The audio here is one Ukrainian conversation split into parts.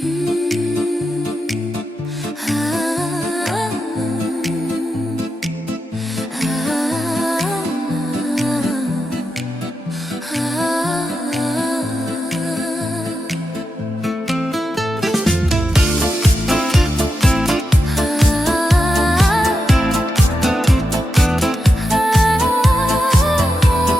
Не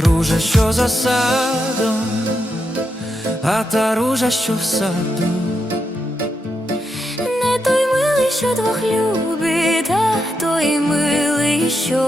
та що за садом, а та ружа, що в саду. Не той милий, що двох любить, а той милий, що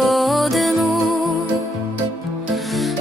одну.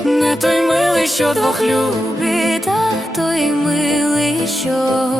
Не той милий, що двох любить, а той милий, що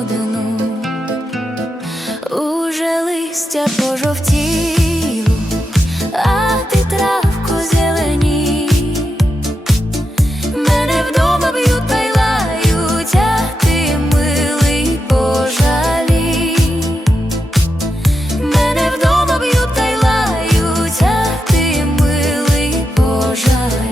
одну. Уже листя пожовтіло, а ти травко зелені.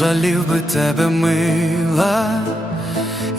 Пожалів би тебе, мила,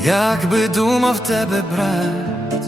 як би думав тебе брат.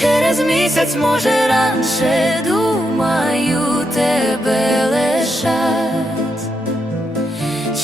Через місяць, може, раніше думаю тебе лишать.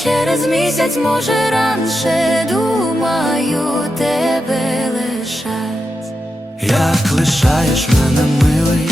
Через місяць, може, раніше думаю тебе лишать. Як лишаєш мене, милий,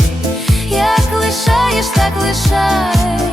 Як лишаєш, так лишай.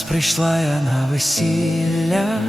Раз прийшла я на весілля,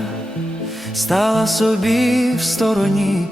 стала собі в стороні.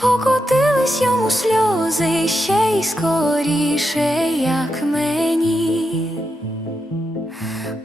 Покотились йому сльози ще й скоріше, як мені.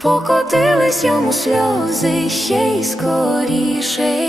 Покотились йому сльози ще й скоріше,